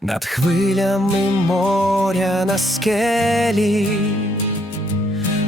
над хвилями моря на скелі,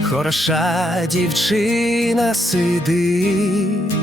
хороша дівчина сидить,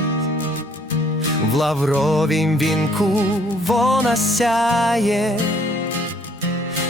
в лавровім вінку вона сяє,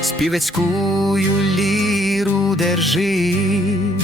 співецькую ліру держить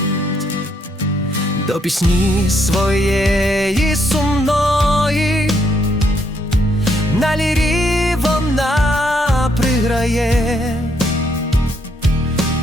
до пісні своєї сумної,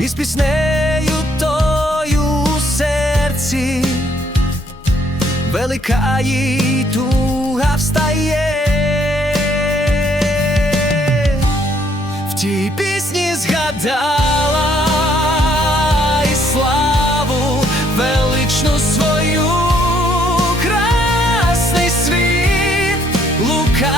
і з піснею тою у серці, велика їй туга встає.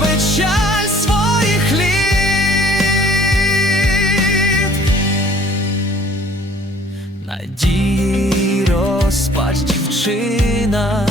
Печаль своїх літ. Надії розпач дівчина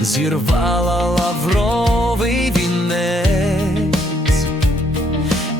зірвала лавровий вінець,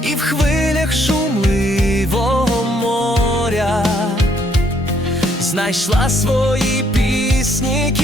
і в хвилях шумливого моря знайшла свої пісні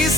і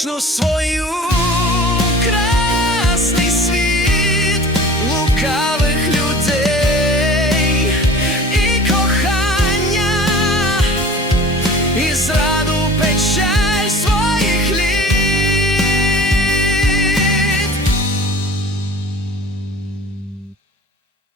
вічну свою красний світ лукавих людей і кохання.